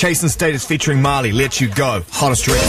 Chase & Status featuring Mali, Let You Go. Hottest record.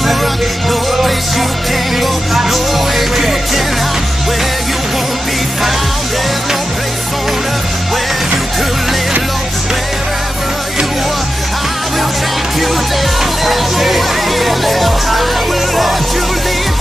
No place you can go, you can hide, where you won't be found. There's no place on earth where you lay low. Wherever you are, I will track you down. I will let you leave.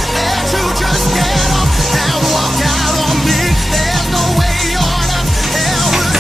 You just get off and walk out on me. There's no way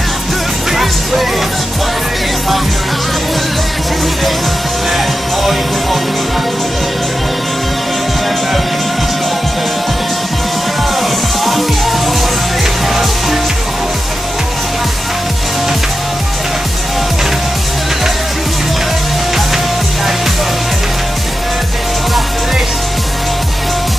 have to I will let you.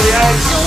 Day, the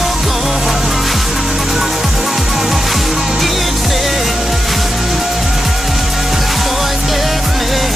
gets made.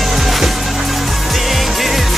Think it's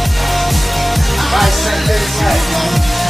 I said this.